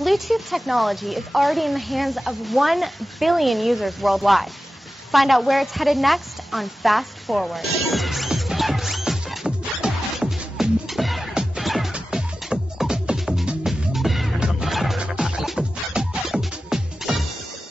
Bluetooth technology is already in the hands of 1 billion users worldwide. Find out where it's headed next on Fast Forward.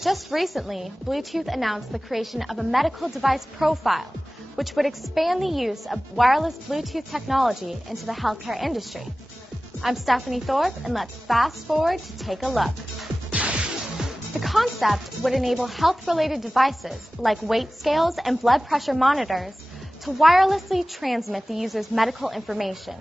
Just recently, Bluetooth announced the creation of a medical device profile, which would expand the use of wireless Bluetooth technology into the healthcare industry. I'm Stephanie Thorpe, and let's fast forward to take a look. The concept would enable health related devices like weight scales and blood pressure monitors to wirelessly transmit the user's medical information.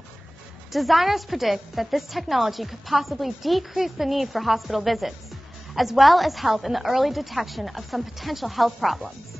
Designers predict that this technology could possibly decrease the need for hospital visits as well as help in the early detection of some potential health problems.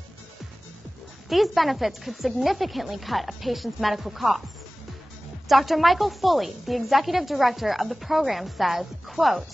These benefits could significantly cut a patient's medical costs. Dr. Michael Foley, the executive director of the program, says, quote,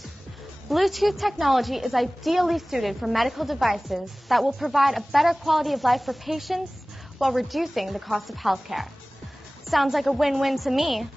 Bluetooth technology is ideally suited for medical devices that will provide a better quality of life for patients while reducing the cost of healthcare. Sounds like a win-win to me.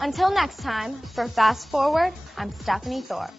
Until next time, for Fast Forward, I'm Stephanie Thorpe.